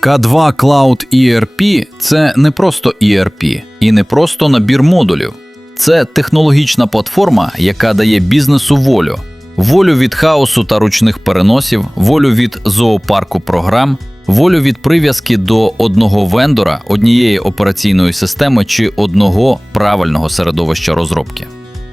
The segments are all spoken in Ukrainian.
K2 Cloud ERP – це не просто ERP і не просто набір модулів. Це технологічна платформа, яка дає бізнесу волю, волю від хаосу та ручних переносів, волю від зоопарку програм, волю від прив'язки до одного вендора, однієї операційної системи чи одного правильного середовища розробки.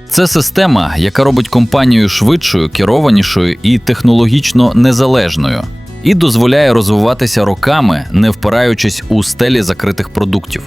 Це система, яка робить компанію швидшою, керованішою і технологічно незалежною, і дозволяє розвиватися роками, не впираючись у стелі закритих продуктів.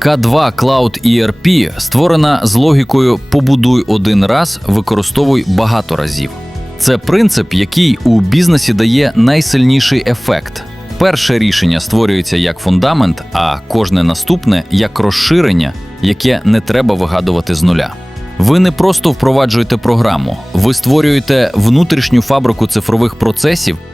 K2 Cloud ERP створена з логікою побудуй один раз, використовуй багато разів. Це принцип, який у бізнесі дає найсильніший ефект. Перше рішення створюється як фундамент, а кожне наступне як розширення, яке не треба вигадувати з нуля. Ви не просто впроваджуєте програму, ви створюєте внутрішню фабрику цифрових процесів,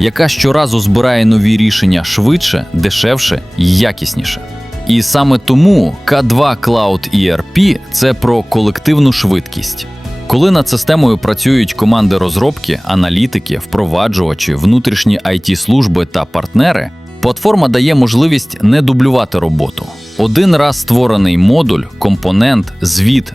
яка щоразу збирає нові рішення швидше, дешевше і якісніше. І саме тому K2 Cloud ERP – це про колективну швидкість. Коли над системою працюють команди розробки, аналітики, впроваджувачі, внутрішні it служби та партнери, платформа дає можливість не дублювати роботу. Один раз створений модуль, компонент, звіт,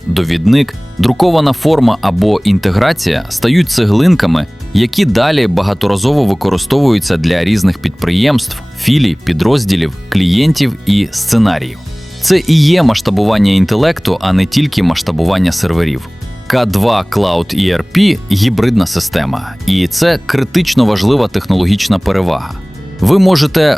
довідник, друкована форма або інтеграція стають цеглинками, які далі багаторазово використовуються для різних підприємств, філій, підрозділів, клієнтів і сценаріїв. Це і є масштабування інтелекту, а не тільки масштабування серверів. K2 Cloud ERP – гібридна система, і це критично важлива технологічна перевага. Ви можете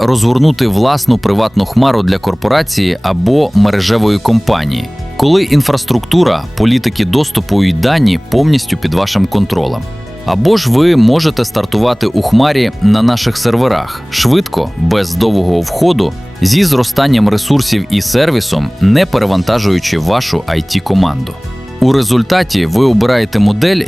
розгорнути власну приватну хмару для корпорації або мережевої компанії, коли інфраструктура, політики доступу і дані повністю під вашим контролем. Або ж ви можете стартувати у хмарі на наших серверах швидко, без довгого входу, зі зростанням ресурсів і сервісом, не перевантажуючи вашу it команду у результаті ви обираєте модель,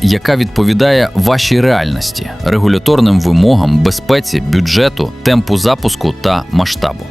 яка відповідає вашій реальності, регуляторним вимогам, безпеці, бюджету, темпу запуску та масштабу.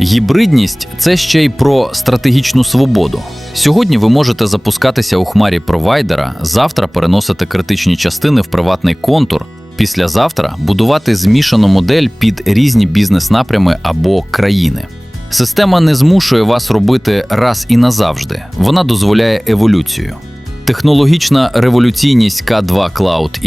Гібридність це ще й про стратегічну свободу. Сьогодні ви можете запускатися у хмарі провайдера, завтра переносити критичні частини в приватний контур, післязавтра будувати змішану модель під різні бізнес-напрями або країни. Система не змушує вас робити раз і назавжди, вона дозволяє еволюцію. Технологічна революційність K2 Cloud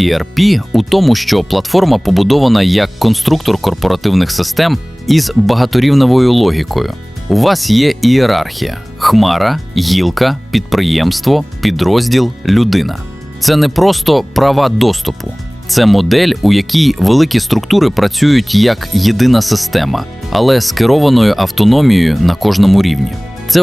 ERP у тому, що платформа побудована як конструктор корпоративних систем із багаторівневою логікою. У вас є ієрархія: хмара, гілка, підприємство, підрозділ, людина. Це не просто права доступу, це модель, у якій великі структури працюють як єдина система, але з керованою автономією на кожному рівні. Це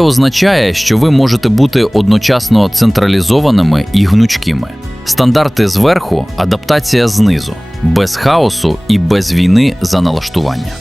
означає, що ви можете бути одночасно централізованими і гнучкими. Стандарти зверху, адаптація знизу, без хаосу і без війни за налаштування.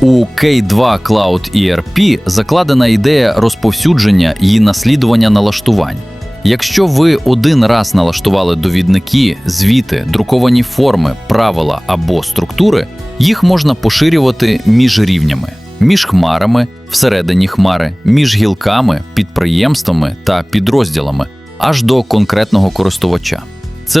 У K2 Cloud ERP закладена ідея розповсюдження і наслідування налаштувань. Якщо ви один раз налаштували довідники, звіти, друковані форми, правила або структури, їх можна поширювати між рівнями, між хмарами, всередині хмари, між гілками, підприємствами та підрозділами аж до конкретного користувача. Це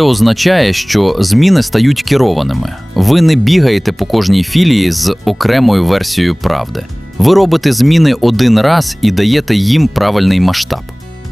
означає, що зміни стають керованими. Ви не бігаєте по кожній філії з окремою версією правди. Ви робите зміни один раз і даєте їм правильний масштаб.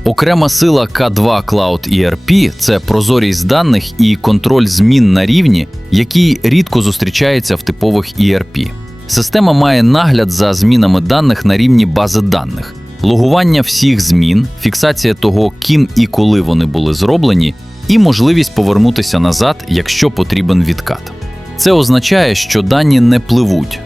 Окрема сила K2 Cloud ERP – це прозорість даних і контроль змін на рівні, який рідко зустрічається в типових ERP. Система має нагляд за змінами даних на рівні бази даних, логування всіх змін, фіксація того, ким і коли вони були зроблені, і можливість повернутися назад, якщо потрібен відкат. Це означає, що дані не пливуть.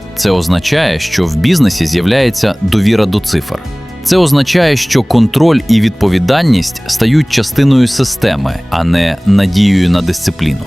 Це означає, що в бізнесі з'являється довіра до цифр. Це означає, що контроль і відповідальність стають частиною системи, а не надією на дисципліну.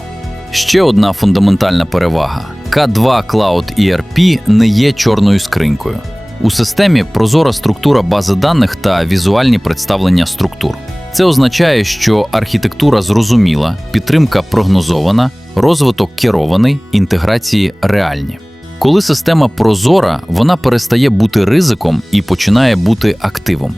Ще одна фундаментальна перевага: K2 Cloud ERP не є чорною скринькою. У системі прозора структура бази даних та візуальні представлення структур. Це означає, що архітектура зрозуміла, підтримка прогнозована, розвиток керований, інтеграції реальні. Коли система прозора, вона перестає бути ризиком і починає бути активом.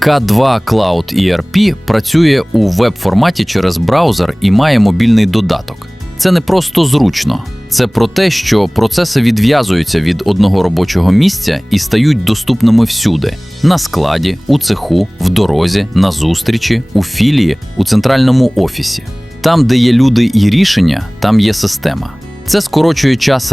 K2 Cloud ERP працює у веб-форматі через браузер і має мобільний додаток. Це не просто зручно, Це про те, що процеси відв'язуються від одного робочого місця і стають доступними всюди: на складі, у цеху, в дорозі, на зустрічі, у філії, у центральному офісі. Там, де є люди і рішення, там є система. Це скорочує час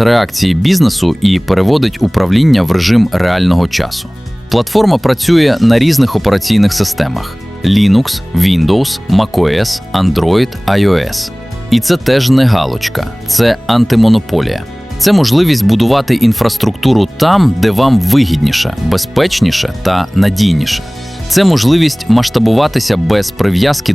реакції бізнесу і переводить управління в режим реального часу. Платформа працює на різних операційних системах: Linux, Windows, macOS, Android, iOS. І це теж не галочка, це антимонополія. Це можливість будувати інфраструктуру там, де вам вигідніше, безпечніше та надійніше. Це можливість масштабуватися без прив'язки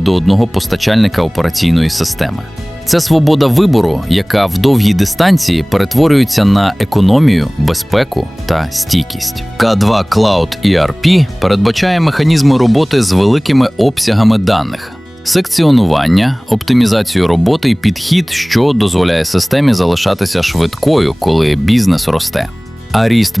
до одного постачальника операційної системи. Це свобода вибору, яка в довгій дистанції перетворюється на економію, безпеку та стійкість. K2 Cloud ERP передбачає механізми роботи з великими обсягами даних, секціонування, оптимізацію роботи і підхід, що дозволяє системі залишатися швидкою, коли бізнес росте. А ріст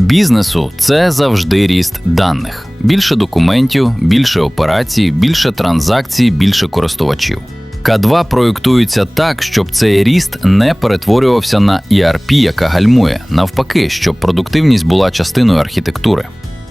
бізнесу це завжди ріст даних: більше документів, більше операцій, більше транзакцій, більше користувачів. К2 проєктується так, щоб цей ріст не перетворювався на ERP, яка гальмує, навпаки, щоб продуктивність була частиною архітектури.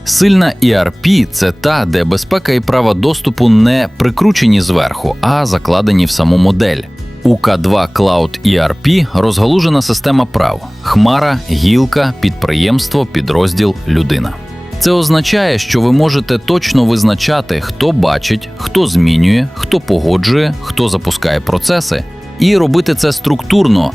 Сильна ERP – це та, де безпека і права доступу не прикручені зверху, а закладені в саму модель. У К2 Cloud ERP розгалужена система прав: хмара, гілка, підприємство, підрозділ, людина. Це означає, що ви можете точно визначати, хто бачить, хто змінює, хто погоджує, хто запускає процеси, і робити це структурно,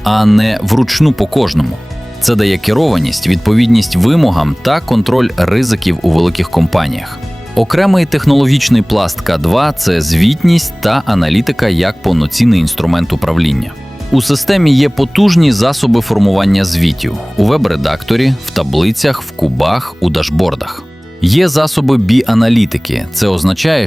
а не вручну по кожному. Це дає керованість, відповідність вимогам та контроль ризиків у великих компаніях. Окремий технологічний пласт К2 це звітність та аналітика як повноцінний інструмент управління. У системі є потужні засоби формування звітів у веб-редакторі, в таблицях, в кубах, у дашбордах. Є засоби бі-аналітики. Це означає,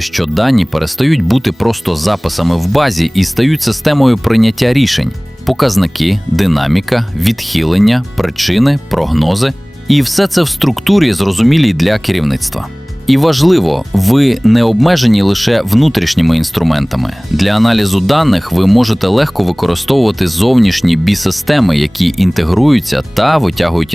що дані перестають бути просто записами в базі і стають системою прийняття рішень, показники, динаміка, відхилення, причини, прогнози, і все це в структурі, зрозумілій для керівництва. І важливо, ви не обмежені лише внутрішніми інструментами. Для аналізу даних ви можете легко використовувати зовнішні бі-системи, які інтегруються та витягують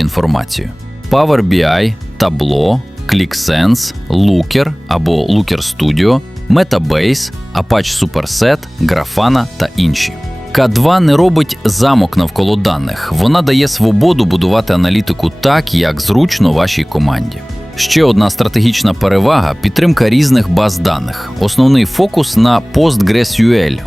інформацію. Power BI, Tableau, ClickSense, Looker або Looker Studio, Metabase, Apache Superset, Grafana та інші. К2 не робить замок навколо даних, вона дає свободу будувати аналітику так, як зручно вашій команді. Ще одна стратегічна перевага підтримка різних баз даних. Основний фокус на PostgreSQL,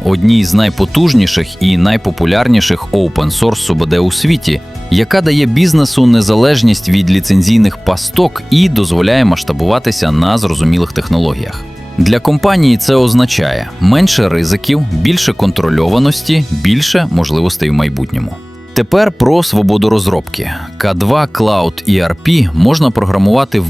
одній з найпотужніших і найпопулярніших open-source СУБД у світі, яка дає бізнесу незалежність від ліцензійних пасток і дозволяє масштабуватися на зрозумілих технологіях. Для компанії це означає менше ризиків, більше контрольованості, більше можливостей в майбутньому. Тепер про свободу розробки. K2 Cloud ERP можна програмувати в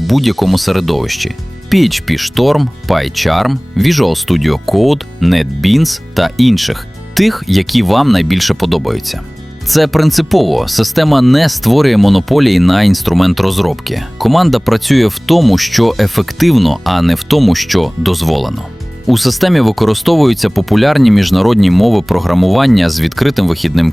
будь-якому середовищі: PHP Storm, PyCharm, Visual Studio Code, NetBeans та інших, тих, які вам найбільше подобаються. Це принципово. Система не створює монополії на інструмент розробки. Команда працює в тому, що ефективно, а не в тому, що дозволено. У системі використовуються популярні міжнародні мови програмування з відкритим вихідним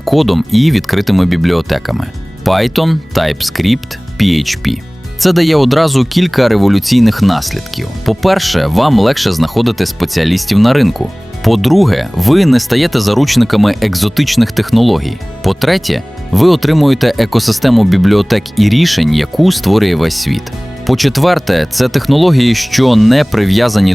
кодом і відкритими бібліотеками: Python, TypeScript, PHP. Це дає одразу кілька революційних наслідків. По-перше, вам легше знаходити спеціалістів на ринку. По-друге, ви не стаєте заручниками екзотичних технологій. По-третє, ви отримуєте екосистему бібліотек і рішень, яку створює весь світ. По-четверте, це технології, що не прив'язані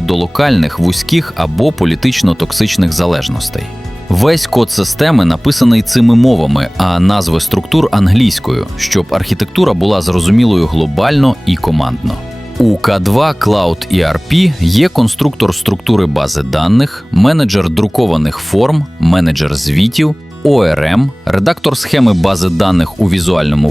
до локальних, вузьких або політично токсичних залежностей. Весь код системи написаний цими мовами, а назви структур англійською, щоб архітектура була зрозумілою глобально і командно. У К2 Cloud ERP є конструктор структури бази даних, менеджер друкованих форм, менеджер звітів, ORM, редактор схеми бази даних у візуальному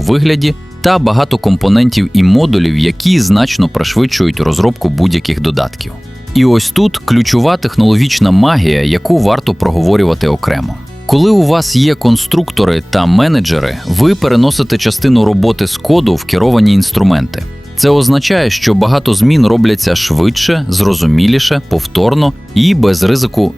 вигляді та багато компонентів і модулів, які значно пришвидшують розробку будь-яких додатків. І ось тут ключова технологічна магія, яку варто проговорювати окремо. Коли у вас є конструктори та менеджери, ви переносите частину роботи з коду в керовані інструменти. Це означає, що багато змін робляться швидше, зрозуміліше, повторно і без ризику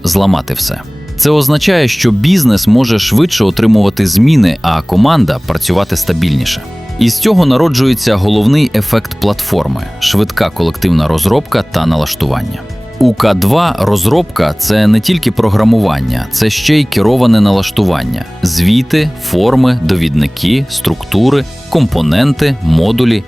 зламати все. Це означає, що бізнес може швидше отримувати зміни, а команда працювати стабільніше. І з цього народжується головний ефект платформи швидка колективна розробка та налаштування. У К2 розробка це не тільки програмування, це ще й кероване налаштування, звіти, форми, довідники, структури, компоненти, модулі,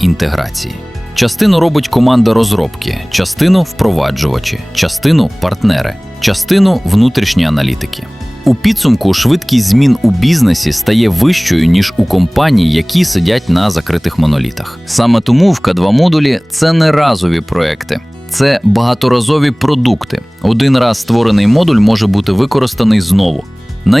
інтеграції. Частину робить команда розробки, частину впроваджувачі, частину партнери, частину внутрішні аналітики. У підсумку швидкість змін у бізнесі стає вищою ніж у компаній, які сидять на закритих монолітах. Саме тому в К2 модулі це не разові проекти, це багаторазові продукти. Один раз створений модуль може бути використаний знову. На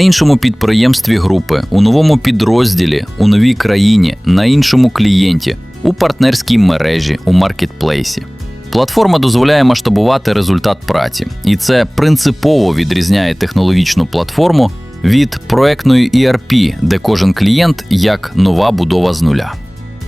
іншому підприємстві групи, у новому підрозділі, у новій країні, на іншому клієнті, у партнерській мережі, у маркетплейсі. Платформа дозволяє масштабувати результат праці, і це принципово відрізняє технологічну платформу від проектної ERP, де кожен клієнт як нова будова з нуля.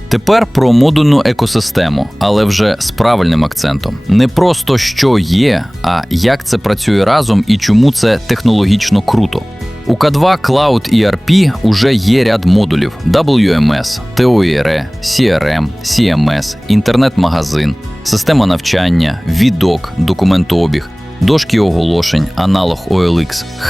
Тепер про модульну екосистему, але вже з правильним акцентом. Не просто що є, а як це працює разом і чому це технологічно круто. У K2 Cloud ERP уже є ряд модулів: WMS, TOER, CRM, CMS, інтернет-магазин, система навчання, відок, документообіг, дошки оголошень, аналог OLX,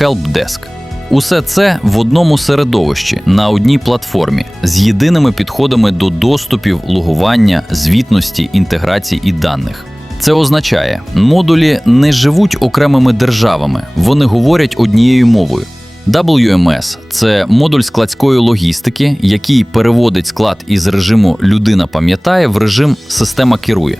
Helpdesk. Усе це в одному середовищі на одній платформі з єдиними підходами до доступів, логування, звітності, інтеграції і даних. Це означає, модулі не живуть окремими державами, вони говорять однією мовою. WMS – це модуль складської логістики, який переводить склад із режиму людина пам'ятає в режим система керує.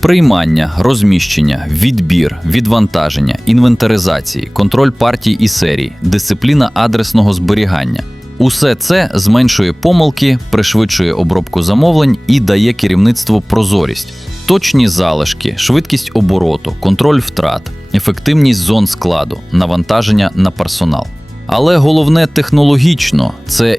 Приймання, розміщення, відбір, відвантаження, інвентаризації, контроль партій і серій, дисципліна адресного зберігання. Усе це зменшує помилки, пришвидшує обробку замовлень і дає керівництву прозорість, точні залишки, швидкість обороту, контроль втрат, ефективність зон складу, навантаження на персонал. Але головне технологічно це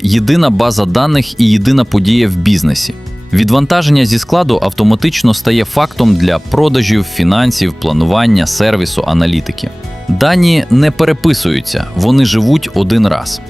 єдина база даних і єдина подія в бізнесі. Відвантаження зі складу автоматично стає фактом для продажів, фінансів, планування, сервісу, аналітики. Дані не переписуються, вони живуть один раз.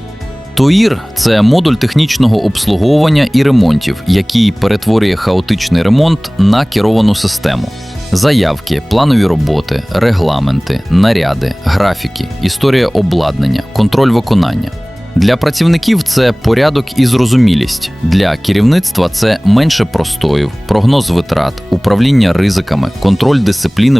ТОІР це модуль технічного обслуговування і ремонтів, який перетворює хаотичний ремонт на керовану систему. Заявки, планові роботи, регламенти, наряди, графіки, історія обладнання, контроль виконання. Для працівників це порядок і зрозумілість. Для керівництва це менше простоїв, прогноз витрат, управління ризиками, контроль дисципліни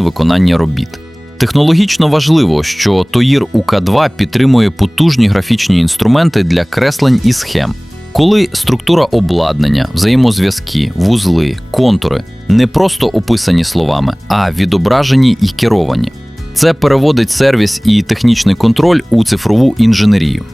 виконання робіт. Технологічно важливо, що ТОїр УК2 підтримує потужні графічні інструменти для креслень і схем. Коли структура обладнання, взаємозв'язки, вузли, контури не просто описані словами, а відображені і керовані. Це переводить сервіс і технічний контроль у цифрову інженерію.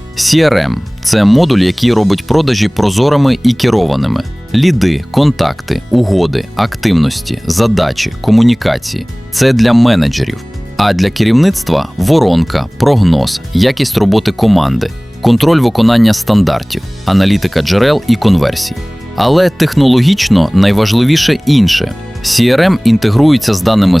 CRM – це модуль, який робить продажі прозорими і керованими. Ліди, контакти, угоди, активності, задачі, комунікації це для менеджерів. А для керівництва воронка, прогноз, якість роботи команди, контроль виконання стандартів, аналітика джерел і конверсій. Але технологічно найважливіше інше. CRM інтегрується з даними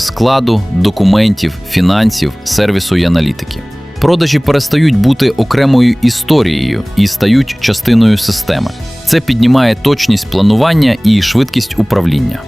складу, документів, фінансів, сервісу і аналітики. Продажі перестають бути окремою історією і стають частиною системи. Це піднімає точність планування і швидкість управління.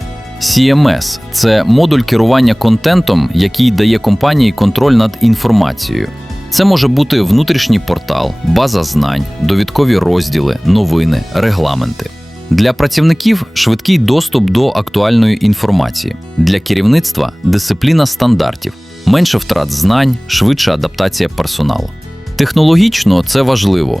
CMS – це модуль керування контентом, який дає компанії контроль над інформацією. Це може бути внутрішній портал, база знань, довідкові розділи, новини, регламенти. Для працівників швидкий доступ до актуальної інформації, для керівництва дисципліна стандартів, менше втрат знань, швидша адаптація персоналу. Технологічно це важливо,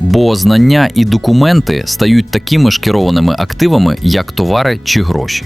бо знання і документи стають такими ж керованими активами, як товари чи гроші.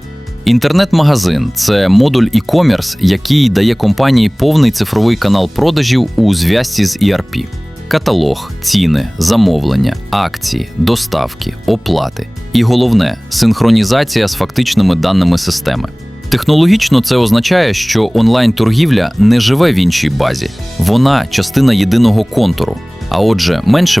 Інтернет-магазин це модуль e-commerce, який дає компанії повний цифровий канал продажів у зв'язці з ERP. Каталог, ціни, замовлення, акції, доставки, оплати. І головне синхронізація з фактичними даними системи. Технологічно це означає, що онлайн-торгівля не живе в іншій базі, вона частина єдиного контуру. А отже, менше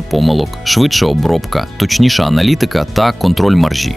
помилок, швидша обробка, точніша аналітика та контроль маржі.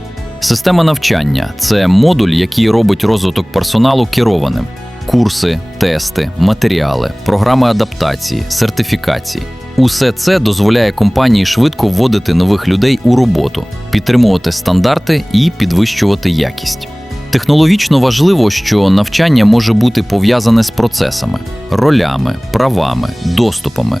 Система навчання це модуль, який робить розвиток персоналу керованим. курси, тести, матеріали, програми адаптації, сертифікації. Усе це дозволяє компанії швидко вводити нових людей у роботу, підтримувати стандарти і підвищувати якість. Технологічно важливо, що навчання може бути пов'язане з процесами, ролями, правами, доступами,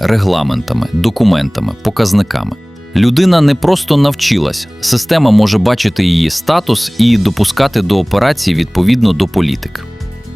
регламентами, документами, показниками. Людина не просто навчилась, система може бачити її статус і допускати до операцій відповідно до політик.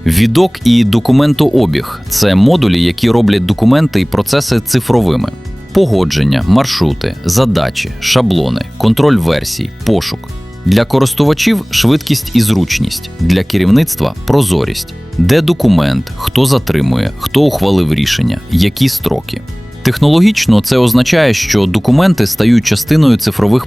Відок і документообіг це модулі, які роблять документи і процеси цифровими. Погодження, маршрути, задачі, шаблони, контроль версій, пошук. Для користувачів швидкість і зручність, для керівництва прозорість, де документ, хто затримує, хто ухвалив рішення, які строки. Технологічно це означає, що документи стають частиною цифрових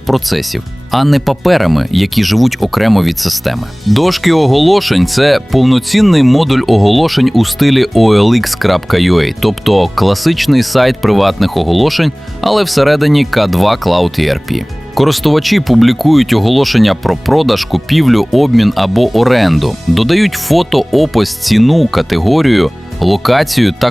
процесів, а не паперами, які живуть окремо від системи. Дошки оголошень це повноцінний модуль оголошень у стилі OLX.ua, тобто класичний сайт приватних оголошень, але всередині K2 Cloud ERP. Користувачі публікують оголошення про продаж, купівлю, обмін або оренду, додають фото, опис, ціну, категорію, локацію та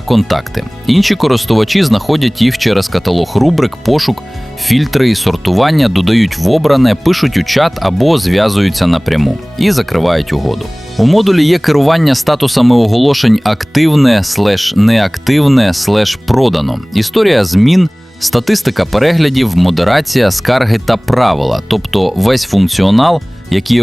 контакти. Інші користувачі знаходять їх через каталог рубрик, пошук, фільтри і сортування, додають в обране, пишуть у чат або зв'язуються напряму і закривають угоду. У модулі є керування статусами оголошень активне, слеш неактивне, слеш продано, історія змін. Статистика переглядів, модерація, скарги та правила, тобто весь функціонал, який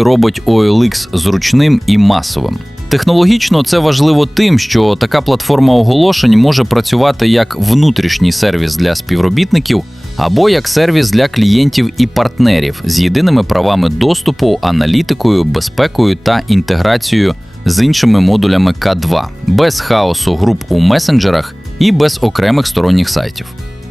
робить OLX зручним і масовим. Технологічно це важливо тим, що така платформа оголошень може працювати як внутрішній сервіс для співробітників або як сервіс для клієнтів і партнерів з єдиними правами доступу, аналітикою, безпекою та інтеграцією з іншими модулями К2, без хаосу груп у месенджерах і без окремих сторонніх сайтів.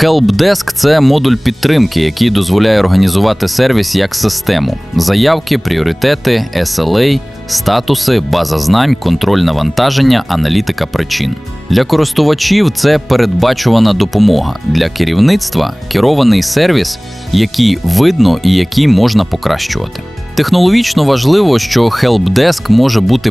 Helpdesk – це модуль підтримки, який дозволяє організувати сервіс як систему: заявки, пріоритети, SLA, статуси, база знань, контроль навантаження, аналітика причин. Для користувачів це передбачувана допомога. Для керівництва керований сервіс, який видно і який можна покращувати. Технологічно важливо, що Helpdesk може бути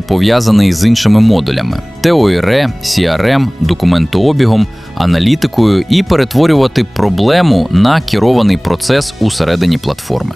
пов'язаний з іншими модулями: TOIR, CRM, документообігом, аналітикою і перетворювати проблему на керований процес усередині платформи.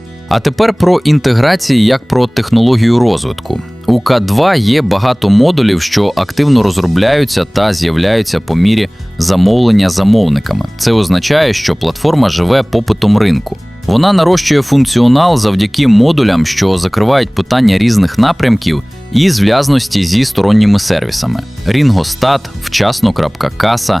А тепер про інтеграції як про технологію розвитку. У К2 є багато модулів, що активно розробляються та з'являються по мірі замовлення замовниками. Це означає, що платформа живе попитом ринку. Вона нарощує функціонал завдяки модулям, що закривають питання різних напрямків і зв'язності зі сторонніми сервісами: Ringostat, вчасно.каса,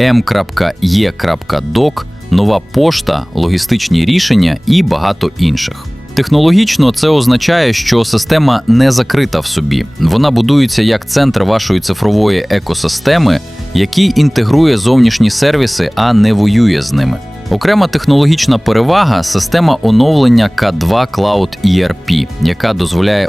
m.e.doc, нова пошта, логістичні рішення і багато інших. Технологічно це означає, що система не закрита в собі. Вона будується як центр вашої цифрової екосистеми, який інтегрує зовнішні сервіси, а не воює з ними. Окрема технологічна перевага система оновлення K2 Cloud ERP, яка дозволяє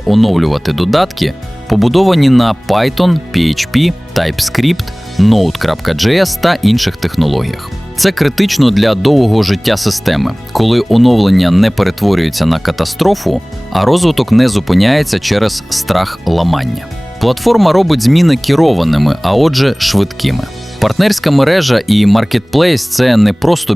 оновлювати додатки, побудовані на Python, PHP, TypeScript, Node.js та інших технологіях. Це критично для довгого життя системи, коли оновлення не перетворюється на катастрофу, а розвиток не зупиняється через страх ламання. Платформа робить зміни керованими, а отже, швидкими. Партнерська мережа і маркетплейс це не просто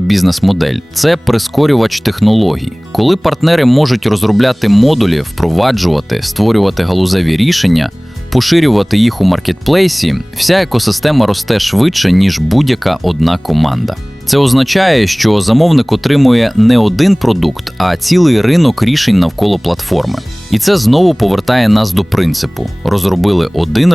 бізнес-модель, це прискорювач технологій. Коли партнери можуть розробляти модулі, впроваджувати, створювати галузеві рішення, поширювати їх у маркетплейсі, вся екосистема росте швидше, ніж будь-яка одна команда. Це означає, що замовник отримує не один продукт, а цілий ринок рішень навколо платформи. І це знову повертає нас до принципу: розробили один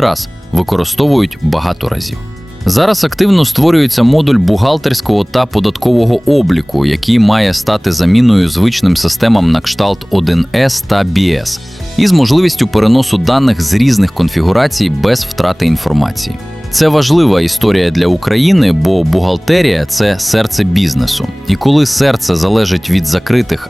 раз, використовують багато разів. Зараз активно створюється модуль бухгалтерського та податкового обліку, який має стати заміною звичним системам на кшталт 1С та BS, із можливістю переносу даних з різних конфігурацій без втрати інформації. Це важлива історія для України, бо бухгалтерія це серце бізнесу. І коли серце залежить від закритих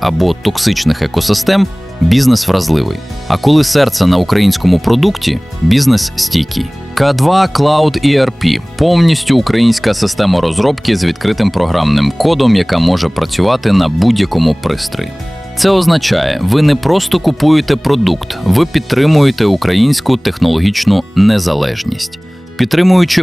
або токсичних екосистем, бізнес вразливий. А коли серце на українському продукті, бізнес стійкий. К2 Cloud ERP – повністю українська система розробки з відкритим програмним кодом, яка може працювати на будь-якому пристрої. Це означає, ви не просто купуєте продукт, ви підтримуєте українську технологічну незалежність. Підтримуючи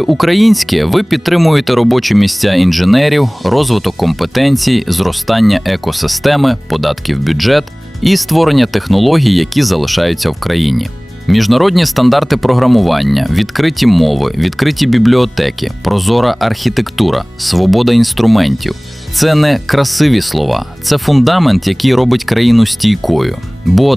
українське, ви підтримуєте робочі місця інженерів, розвиток компетенцій, зростання екосистеми, податків бюджет і створення технологій, які залишаються в країні. Міжнародні стандарти програмування, відкриті мови, відкриті бібліотеки, прозора архітектура, свобода інструментів це не красиві слова, це фундамент, який робить країну стійкою. Бо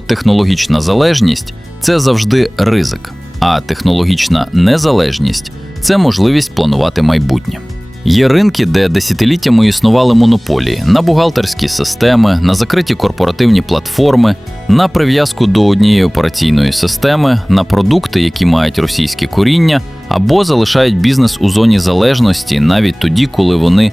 технологічна залежність це завжди ризик, а технологічна незалежність це можливість планувати майбутнє. Є ринки, де десятиліттями існували монополії на бухгалтерські системи, на закриті корпоративні платформи, на прив'язку до однієї операційної системи, на продукти, які мають російське коріння, або залишають бізнес у зоні залежності навіть тоді, коли вони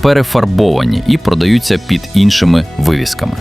перефарбовані і продаються під іншими вивісками.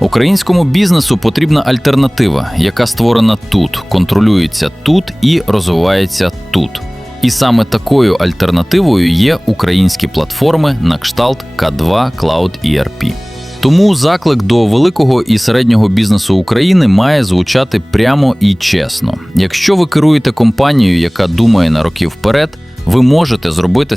Українському бізнесу потрібна альтернатива, яка створена тут, контролюється тут і розвивається тут. І саме такою альтернативою є українські платформи на кшталт К2 Cloud ERP. Тому заклик до великого і середнього бізнесу України має звучати прямо і чесно. Якщо ви керуєте компанією, яка думає на роки вперед, ви можете зробити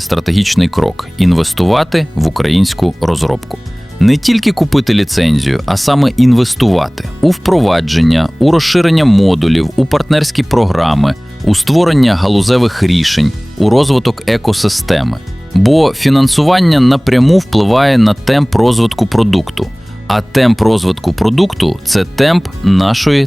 стратегічний крок інвестувати в українську розробку. Не тільки купити ліцензію, а саме інвестувати у впровадження, у розширення модулів, у партнерські програми, у створення галузевих рішень, у розвиток екосистеми. Бо фінансування напряму впливає на темп розвитку продукту. А темп розвитку продукту це темп нашої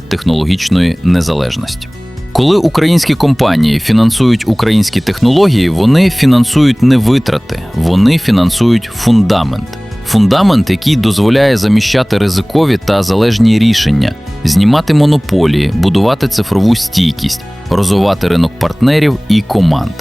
технологічної незалежності. Коли українські компанії фінансують українські технології, вони фінансують не витрати, вони фінансують фундамент. Фундамент, який дозволяє заміщати ризикові та залежні рішення, знімати монополії, будувати цифрову стійкість, розвивати ринок партнерів і команд.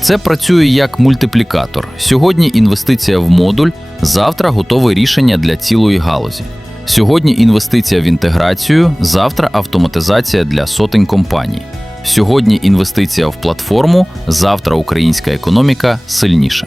Це працює як мультиплікатор. Сьогодні інвестиція в модуль, завтра готове рішення для цілої галузі. Сьогодні інвестиція в інтеграцію, завтра автоматизація для сотень компаній. Сьогодні інвестиція в платформу, завтра українська економіка сильніша.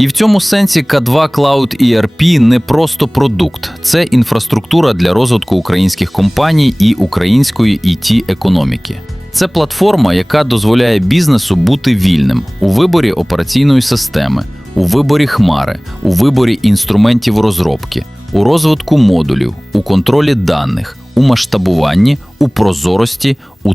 І в цьому сенсі К2 Cloud ERP не просто продукт, це інфраструктура для розвитку українських компаній і української it економіки. Це платформа, яка дозволяє бізнесу бути вільним у виборі операційної системи, у виборі хмари, у виборі інструментів розробки, у розвитку модулів, у контролі даних, у масштабуванні, у прозорості, у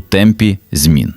темпі змін.